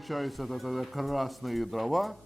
получается это тогда красные дрова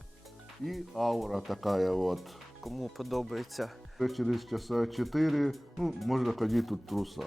и аура такая вот. Кому подобається. Через часа 4, ну, можно ходить тут в трусах.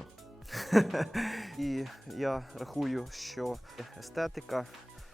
І я рахую, що естетика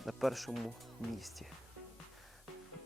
на першому місці.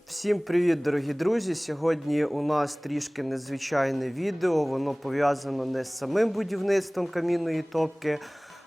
Всім привіт, дорогі друзі! Сьогодні у нас трішки незвичайне відео. Воно пов'язано не з самим будівництвом камінної топки,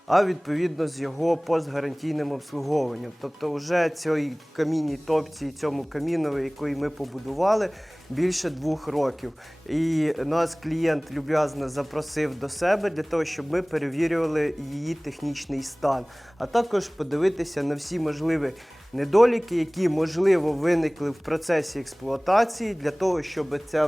а відповідно з його постгарантійним обслуговуванням. Тобто, вже цій камінній топці цьому камінові, який ми побудували, більше двох років. І нас клієнт люб'язно запросив до себе для того, щоб ми перевірювали її технічний стан, а також подивитися на всі можливі недоліки, які можливо виникли в процесі експлуатації, для того, щоб ця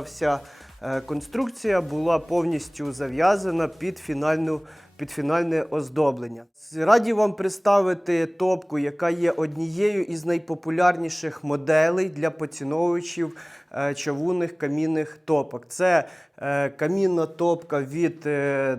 вся е, конструкція була повністю зав'язана під фінальну. Під фінальне оздоблення. Раді вам представити топку, яка є однією із найпопулярніших моделей для поціновувачів е, чавунних камінних топок. Це е, камінна топка від е,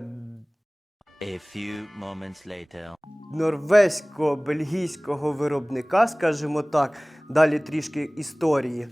A few moments later. норвезько-бельгійського виробника, скажімо так, далі трішки історії.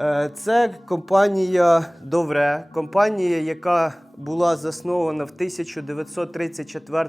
Е, Це компанія Довре, компанія, яка була заснована в 1934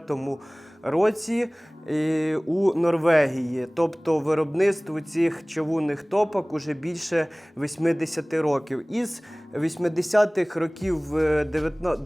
році е, у Норвегії. Тобто виробництву цих човунних топок уже більше 80 років. Із 80-х років е,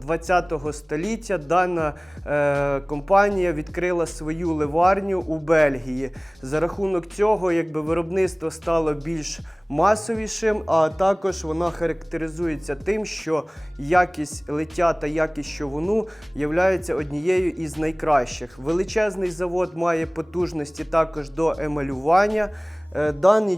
20-го століття дана е, компанія відкрила свою ливарню у Бельгії. За рахунок цього, якби виробництво стало більш масовішим, а також вона характеризується тим, що якість лиття та якість човуну являється однією із найкращих. Величезний завод має потужності також до емалювання. Е, Даний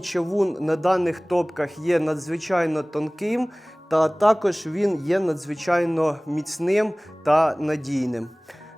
човун на даних топках є надзвичайно тонким, та також він є надзвичайно міцним та надійним.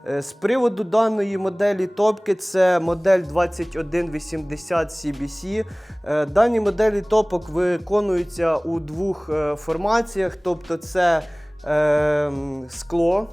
Е, З приводу даної моделі топки, це модель 2180 CBC. Е, Дані моделі топок виконуються у двох е, формаціях, тобто це е, скло.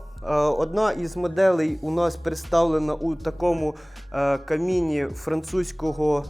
Одна із моделей у нас представлена у такому каміні французького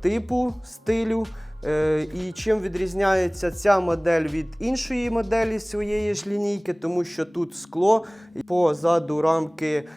типу стилю. Е, І чим відрізняється ця модель від іншої моделі своєї ж лінійки, тому що тут скло позаду рамки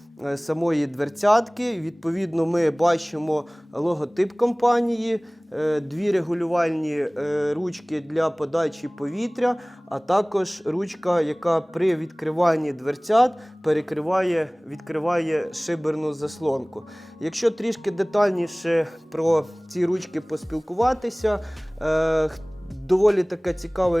самої дверцятки. Відповідно, ми бачимо логотип компанії, е, дві регулювальні е, ручки для подачі повітря, а також ручка, яка при відкриванні дверцят перекриває, відкриває шиберну заслонку. Якщо трішки детальніше про ці ручки поспілкуватися, е, доволі така цікава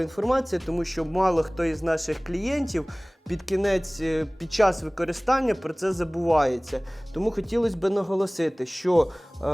інформація, тому що мало хто із наших клієнтів під кінець, е, під час використання про це забувається. Тому хотілося б наголосити, що е,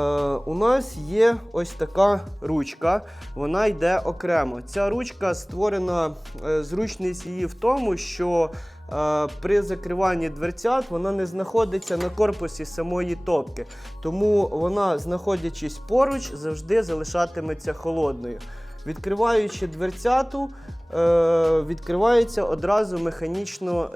у нас є ось така ручка, вона йде окремо. Ця ручка створена, е, зручність її в тому, що е, при закриванні дверцят вона не знаходиться на корпусі самої топки. Тому вона, знаходячись поруч, завжди залишатиметься холодною. Відкриваючи дверцяту, е, відкривається одразу механічно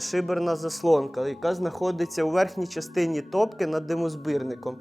шиберна заслонка, яка знаходиться у верхній частині топки над димозбірником.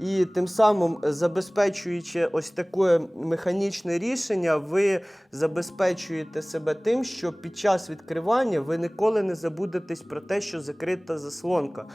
І тим самим, забезпечуючи ось таке механічне рішення, ви забезпечуєте себе тим, що під час відкривання ви ніколи не забудетесь про те, що закрита заслонка.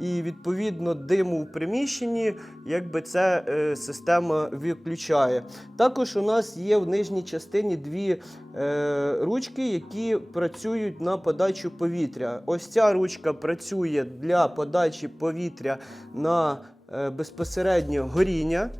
І відповідно диму в приміщенні, якби ця е, система виключає. Також у нас є в нижній частині дві е, ручки, які працюють на подачу повітря. Ось ця ручка працює для подачі повітря на е, безпосередньо горіння.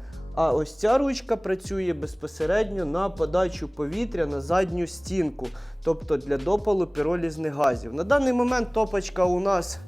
А ось ця ручка працює безпосередньо на подачу повітря на задню стінку, тобто для допалу піролізних газів. На даний момент топочка у нас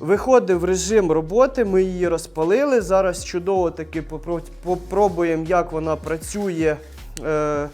виходить в режим роботи, ми її розпалили. Зараз чудово таки попро- попробуємо, як вона працює. Е,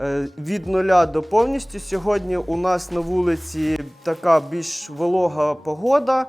е, від нуля до повністю. Сьогодні у нас на вулиці така більш волога погода,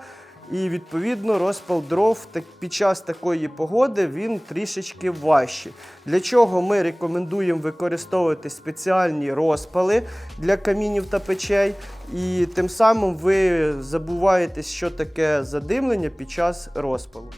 і відповідно розпал дров так, під час такої погоди він трішечки важчий. Для чого ми рекомендуємо використовувати спеціальні розпали для камінів та печей, і тим самим ви забуваєте, що таке задимлення під час розпалу.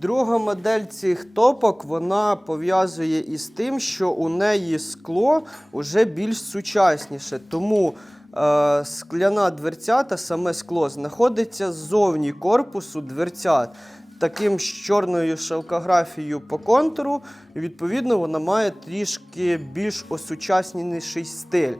Друга модель цих топок вона пов'язує із тим, що у неї скло вже більш сучасніше. Тому е, скляна дверця та саме скло знаходиться ззовні корпусу дверцят. Таким з чорною шелкографією по контуру, і відповідно вона має трішки більш осучасненіший стиль.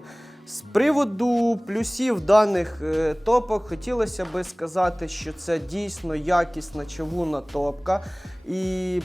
З приводу плюсів даних е, топок хотілося би сказати, що це дійсно якісна чавунна топка. І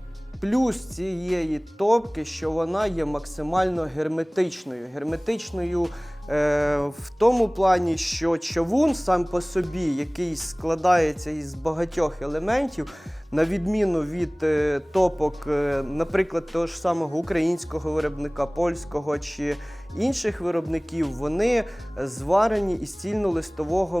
плюс цієї топки, що вона є максимально герметичною. Герметичною е, в тому плані, що чавун сам по собі, який складається із багатьох елементів, на відміну від е, топок, е, наприклад, того ж самого українського виробника, польського чи інших виробників, вони зварені із цільнолистового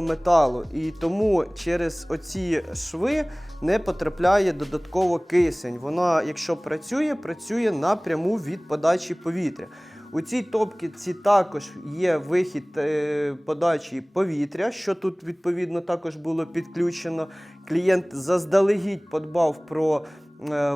металу. І тому через оці шви не потрапляє додатково кисень. Вона, якщо працює, працює напряму від подачі повітря. У цій топці також є вихід е, подачі повітря, що тут відповідно також було підключено. Клієнт заздалегідь подбав про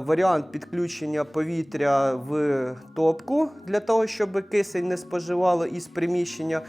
варіант підключення повітря в топку для того, щоб кисень не споживало із приміщення.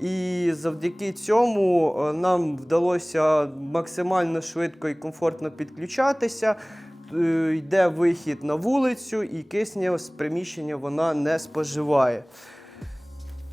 І завдяки цьому е, нам вдалося максимально швидко і комфортно підключатися. Е, Йде вихід на вулицю, і кисня з приміщення вона не споживає.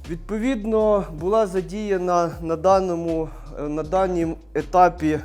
Відповідно, була задіяна на даному е, на даному етапі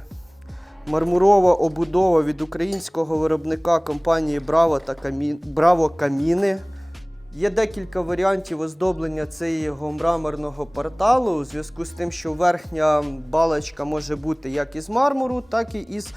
мармурова обудова від українського виробника компанії Браво та Камі... Браво Каміни. Є декілька варіантів оздоблення цього мраморного порталу у зв'язку з тим, що верхня балочка може бути як із мармуру, так і із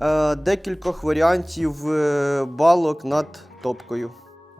е, декількох варіантів е, балок над топкою.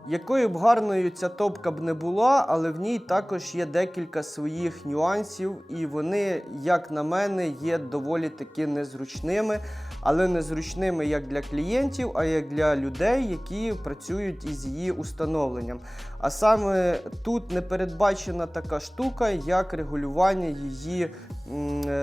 Якою б гарною ця топка б не була, але в ній також є декілька своїх нюансів, і вони, як на мене, є доволі таки незручними, але незручними як для клієнтів, а як для людей, які працюють із її установленням. А саме тут не передбачена така штука, як регулювання її е,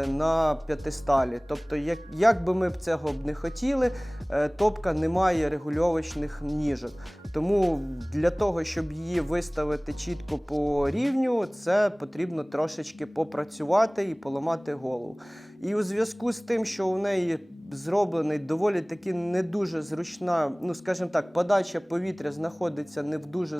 на п'ятисталі. Тобто, як, як би ми б цього б не хотіли, е, топка не має регульовочних ніжок. Тому для того, щоб її виставити чітко по рівню, це потрібно трошечки попрацювати і поламати голову. І у зв'язку з тим, що у неї зроблений доволі таки не дуже зручна, ну скажімо так, подача повітря знаходиться не в дуже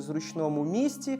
зручному місці.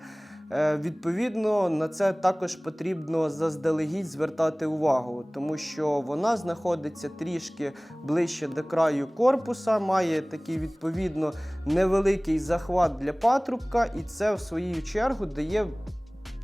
Е, Відповідно, на це також потрібно заздалегідь звертати увагу, тому що вона знаходиться трішки ближче до краю корпуса, має такий відповідно невеликий захват для патрубка, і це в свою чергу дає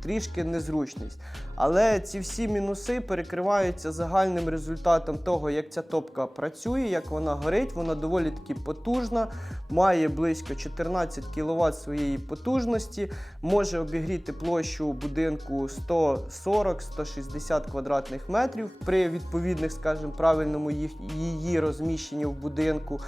трішки незручність. Але ці всі мінуси перекриваються загальним результатом того, як ця топка працює, як вона горить. Вона доволі таки потужна, має близько 14 кВт своєї потужності, може обігріти площу будинку 140-160 квадратних метрів при відповідних, скажімо, правильному їх, її розміщенні в будинку.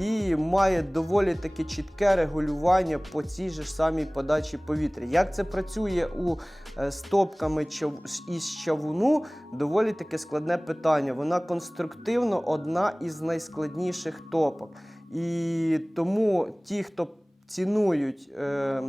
І має доволі таки чітке регулювання по цій же ж самій подачі повітря. Як це працює у е, з топками чав... із чавуну, доволі таке складне питання. Вона конструктивно одна із найскладніших топок. І тому ті, хто цінують е,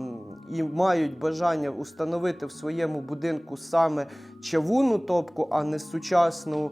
і мають бажання установити в своєму будинку саме чавунну топку, а не сучасну,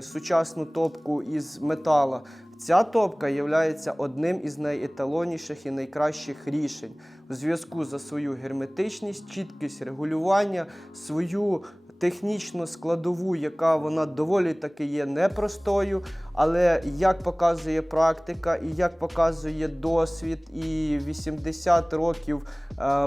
сучасну топку із метала. Ця топка є одним із найеталонніших і найкращих рішень у зв'язку за свою герметичність, чіткість регулювання, свою технічну складову, яка вона доволі таки є непростою. Але як показує практика і як показує досвід, і 80 років е,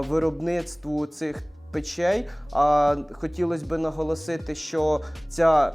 виробництву цих печей, а хотілося б наголосити, що ця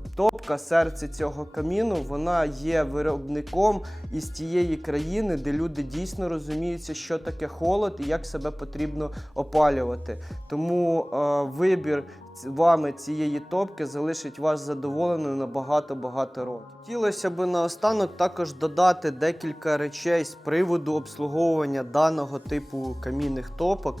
Топка, серце цього каміну, вона є виробником із тієї країни, де люди дійсно розуміються, що таке холод і як себе потрібно опалювати. Тому е, вибір вами цієї топки залишить вас задоволеною на багато-багато років. Хотілося б наостанок також додати декілька речей з приводу обслуговування даного типу камінних топок,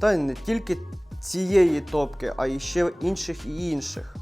та не тільки цієї топки, а ще інших і інших.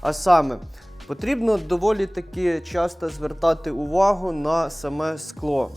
А саме, Потрібно доволі таки часто звертати увагу на саме скло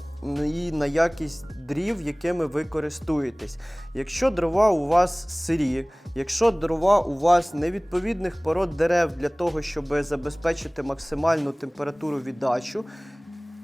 і на якість дрів, якими ви користуєтесь. Якщо дрова у вас сирі, якщо дрова у вас невідповідних пород дерев для того, щоб забезпечити максимальну температуру віддачу,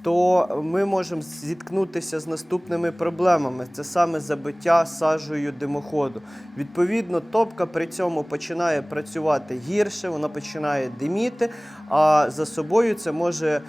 то ми можемо зіткнутися з наступними проблемами. Це саме забиття сажею димоходу. Відповідно, топка при цьому починає працювати гірше, вона починає диміти, а за собою це може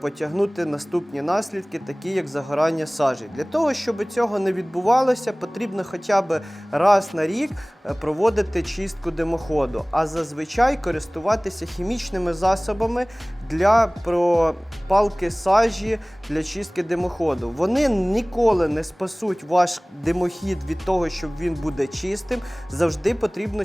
потягнути наступні наслідки, такі як загорання сажі. Для того, щоб цього не відбувалося, потрібно хоча б раз на рік е, проводити чистку димоходу, а зазвичай користуватися хімічними засобами для пропалки сажі для чистки димоходу. Вони ніколи не спасуть ваш димохід від того, щоб він буде чистим. Завжди потрібно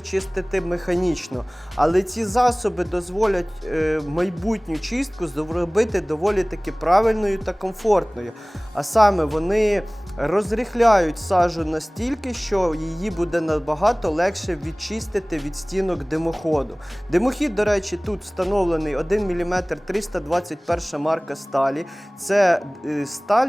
чистити механічно. Але ці засоби дозволять е, майбутню чистку зробити доволі таки правильною та комфортною. А саме вони розрихляють сажу настільки, що її буде набагато легше відчистити від стінок димоходу. Димохід, до речі, тут встановлений 1 мм 321 марка сталі. Це е, сталь,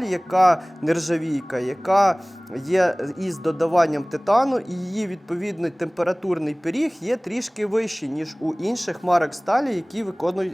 яка нержавійка, яка є із додаванням титану, і її відповідний температурний пиріг є трішки вищий, ніж у інших марок сталі, які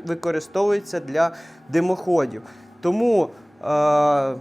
використовуються для димоходів. Тому е,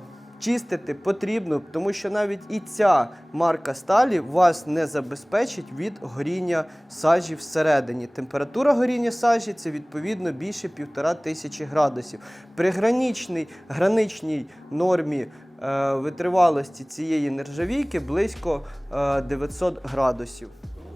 чистити потрібно, тому що навіть і ця марка сталі вас не забезпечить від горіння сажі всередині. Температура горіння сажі це відповідно більше півтора тисячі градусів. При граничній, граничній нормі е, витривалості цієї нержавійки близько е, 900 градусів.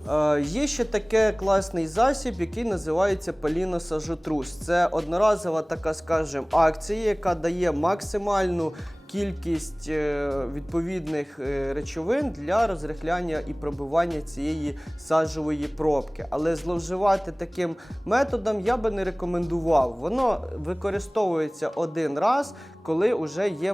Е, Є ще таке класний засіб, який називається Паліносажотрус. Це одноразова така, скажімо, акція, яка дає максимальну кількість е, відповідних е, речовин для розрихляння і пробивання цієї сажової пробки. Але зловживати таким методом я би не рекомендував. Воно використовується один раз, коли вже є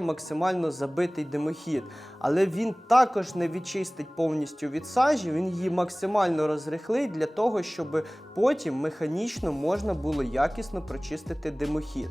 максимально забитий димохід. Але він також не відчистить повністю від сажі, він її максимально розрихлить для того, щоб потім механічно можна було якісно прочистити димохід.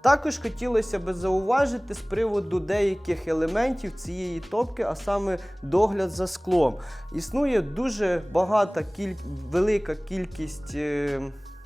Також хотілося би зауважити з приводу деяких елементів цієї топки, а саме догляд за склом. Існує дуже багата кіль... велика кількість. е,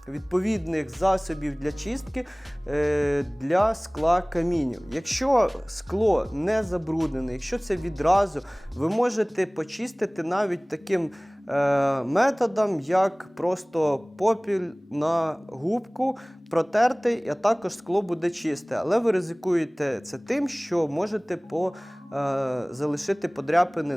Відповідних засобів для чистки е, для скла камінів. Якщо скло не забруднене, якщо це відразу, ви можете почистити навіть таким е, методом, як просто попіль на губку, протерти, а також скло буде чисте. Але ви ризикуєте це тим, що можете по, е, залишити подряпини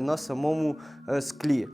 на самому е, склі.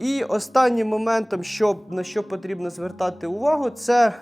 І останнім моментом, що, на що потрібно звертати увагу, це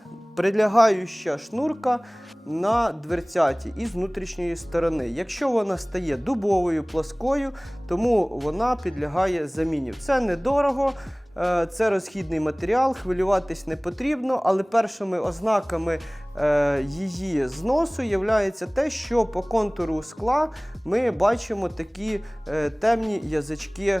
прилягаюча шнурка на дверцяті із внутрішньої сторони. Якщо вона стає дубовою, плоскою, тому вона підлягає заміні. Це недорого. е, Це розхідний матеріал, хвилюватись не потрібно, але першими ознаками е, її зносу є те, що по контуру скла ми бачимо такі е, темні язички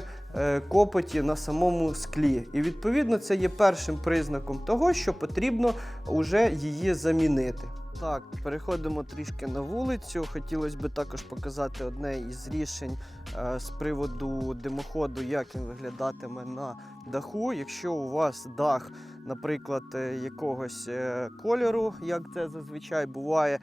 копоті на самому склі. І відповідно це є першим признаком того, що потрібно вже її замінити. Так, переходимо трішки на вулицю. Хотілося б також показати одне із рішень е, з приводу димоходу, як він виглядатиме на даху. Якщо у вас дах, наприклад, е, якогось е, кольору, як це зазвичай буває,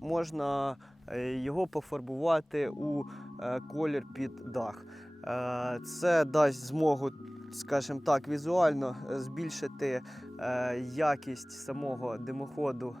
можна е, його пофарбувати у е, колір під дах. Е, Це дасть змогу, скажімо так, візуально е, збільшити е, якість самого димоходу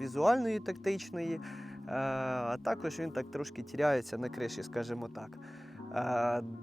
візуальної, тактичної, а також він так трошки тіряється на криші, скажімо так.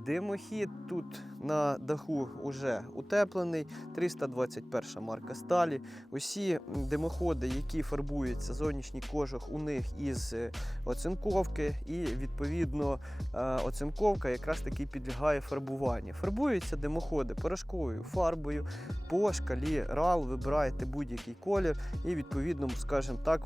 Димохід тут на даху вже утеплений, 321 марка сталі. Усі димоходи, які фарбуються, зовнішній кожух, у них із е, оцинковки, і відповідно е, оцинковка якраз таки підлягає фарбуванню. Фарбуються димоходи порошковою фарбою, по шкалі RAL вибираєте будь-який колір, і відповідно, скажімо так,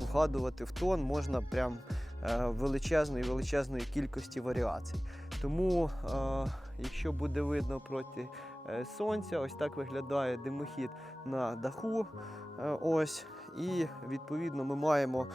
вгадувати в тон можна прям е, величезної величезної кількості варіацій. Тому, е, якщо буде видно проти е, сонця, ось так виглядає димохід на даху. Е, ось. і відповідно ми маємо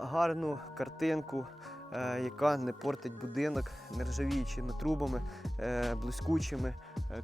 гарну картинку, яка не портить будинок нержавіючими трубами, блискучими.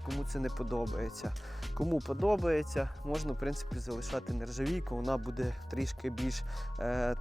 Кому це не подобається. Кому подобається, можна в принципі залишати нержавійку, вона буде трішки більш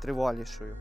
тривалішою.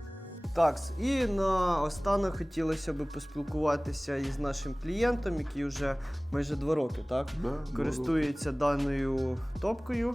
Так, і на останок хотілося б поспілкуватися із нашим клієнтом, який вже майже два роки так, Да, користується даною топкою.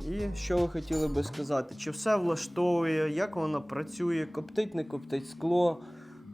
І що ви хотіли би сказати? Чи все влаштовує, як вона працює, коптить, не коптить скло?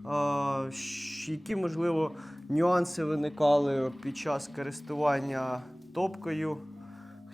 А, які, можливо, нюанси виникали під час користування топкою?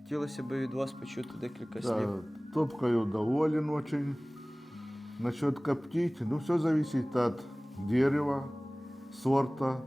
Хотілося б від вас почути декілька Да, слів. топкою доволен очень. Насчет коптить, ну все зависит от дерева, сорта,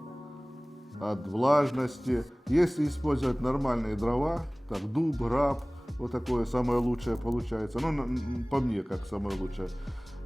от влажности. Если использовать нормальные дрова, так дуб, граб, вот такое самое лучшее получается. Ну, по мне, как самое лучшее.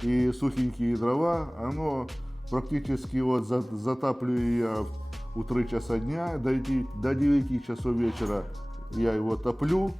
И сухенькие дрова, оно практически вот за- затапливаю я у 3 часа дня, до 9, до 9 часов вечера я его топлю,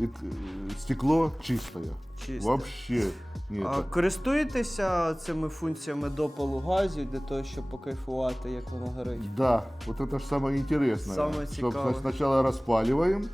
и т- э, стекло чистое. Чисте. Вообще нет. А користуєтеся цими функціями допалу газів для того, щоб покайфувати, як воно горить? Да, вот это же самое интересное. Самое Чтоб цікавое. сначала распаливаем,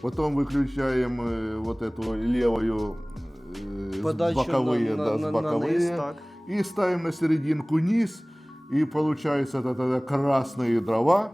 потом выключаем э, вот эту левую э, Подачу боковые, на, да, на, с на, на боковые, низ, так. и ставим на серединку низ, и получается это тогда красные дрова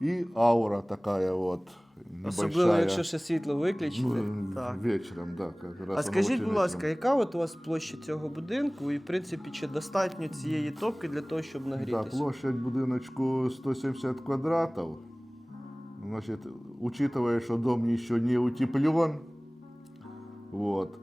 и аура такая вот небольшая. Особливо, якщо ще світло виключити. Ну, так. вечером, да, как раз А оно скажіть, очень будь ласка, вечером. яка от у вас площа цього будинку, і в принципі, чи достатньо цієї топки для того, щоб Да, нагрітися? площадь будиночку 170 квадратов. Значит, учитывая, что дом еще не утеплен, вот,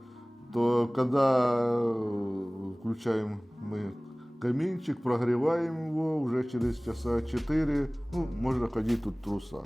то когда э, включаем мы каминчик, прогреваем его, уже через часа 4, ну, можно ходить тут в трусах.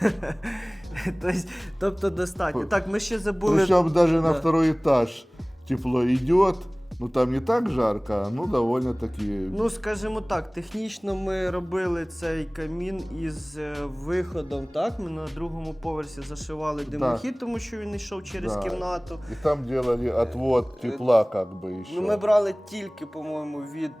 Тобто- достатньо. Так, ми ще забули. Причем даже на второй этаж тепло идет, ну там не так жарко, ну довольно-таки Ну, скажімо так, технічно ми робили цей камін із е, виходом. Так, ми на другому поверсі зашивали димохід, тому що він йшов через Да. кімнату. И там делали отвод тепла как бы еще. Ну, ми брали тільки, по-моєму, від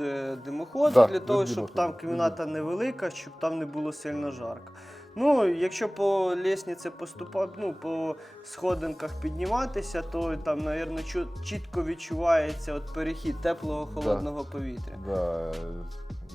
е, димоходу Да, для того, від щоб димоходу. там кімната невелика, щоб там не було сильно жарко. Ну, якщо по лісниці поступати, ну, по сходинках підніматися, то там, мабуть, чітко відчувається от перехід теплого холодного повітря. Да,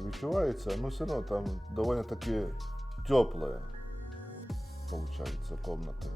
відчувається, але все одно там доволі таки тепле, виходить, комната.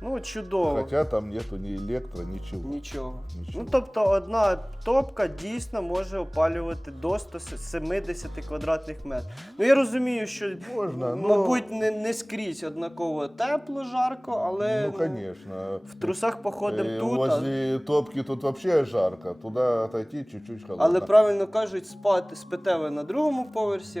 Ну, чудово. Хотя там нету ни электро, ничего. Нічого. Нічого. Ну, тобто одна топка дійсно може опалювати до 170 квадратних метрів. Ну я розумію, що Можна, ну- мабуть не, не скрізь однаково тепло, жарко, але Ну, конечно. в трусах походимо Э, тут. а- Возле топки тут вообще жарко. Туда отойти чуть-чуть холодно. Але правильно кажуть, спати спите ви на другому поверсі,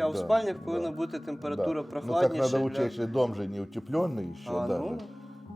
а в Да, спальнях да. повинна бути температура Да. прохладніша. Ну так надо для- учесть, что дом же не утепленный еще А, даже. ну.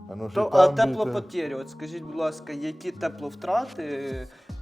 Оно же То, а теплопотері, от скажіть, будь ласка, які тепловтрати?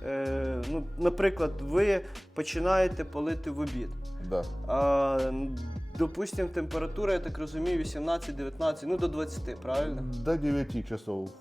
Е, ну, наприклад, ви починаєте палити в обід. Да. А, допустим, температура, я так розумію, 18-19, ну до 20, правильно? До 9 часов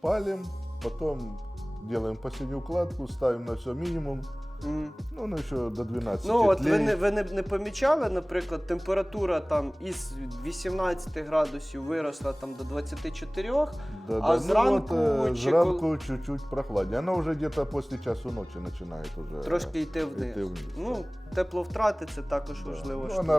палим, потом делаем последнюю укладку, ставим на все минимум. Ну, ну еще до 12 Ну от ви не, ви не, не помічали, наприклад, температура там із 18 градусів виросла там до 24, Да, а да. Ну, зранку вот, э, чи зранку чуть-чуть прохладнее. Оно уже где-то после часу ночи начинает уже. трошки йти вниз. йти вниз, Ну, тепловтрати це також Да. важлива Ну, штука. она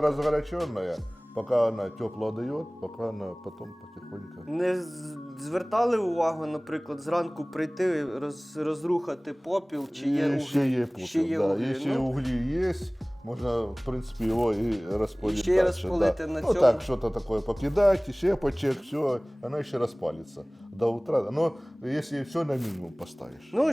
разгоряченная. Пока она тепло дает, пока она потом потихоньку. Не з- звертали увагу, наприклад, зранку прийти, роз, розрухати попіл, чи є углі? еще є попел, Ще є да. углі. Если Ну, угли есть, можно, в принципе, его и распалить І ще й дальше. розпалити да. на ну, цьому. так, что-то такое покидать, щепочек, все, оно еще распалится до утра. Но если все на минимум поставишь. Ну,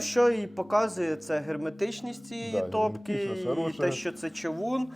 що і показує це герметичність цієї Да, топки, герметичність і хороша. те, що це човун.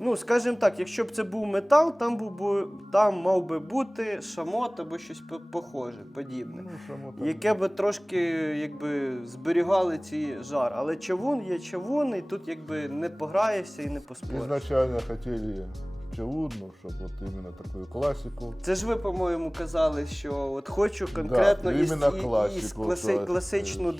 Ну, скажімо так, якщо б це був метал, там був би, там мав би бути шамот або щось похоже, подібне. Ну, шамот. Яке би трошки якби, зберігали цей жар. Але чавун є чавун, і тут якби не пограєшся і не поспориш. Ізначально хотели чавунну, щоб от іменно таку класику. Це ж ви, по-моєму, казали, що от хочу конкретно Да, із, іменно і- класику, із класи, то, класичну що-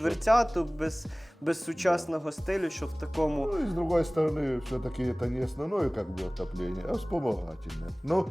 дверцяту без, без сучасного стилю, що в такому. Ну и с другой стороны, все-таки это не основное как бы отопление, а вспомогательное. Ну,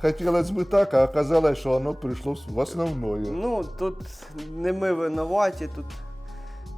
хотелось бы так, а оказалось, что оно пришло в основное. Ну, тут не ми винуваті, тут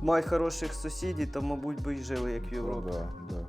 май хороших сусідів, то, мабуть, би і жили, як в Ну, Європі. да, да.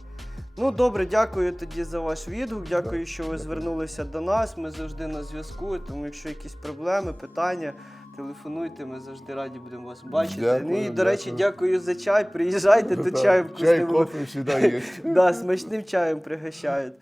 Ну добре, дякую тоді за ваш відгук. Дякую, що ви звернулися до нас. Ми завжди на зв'язку. Тому якщо якісь проблеми, питання, телефонуйте, ми завжди раді будемо вас бачити. Дякую, ну і до речі, дякую. дякую за чай. Приїжджайте, тут чаєм Чай, кофе всегда є. Да, смачним чаєм пригощають.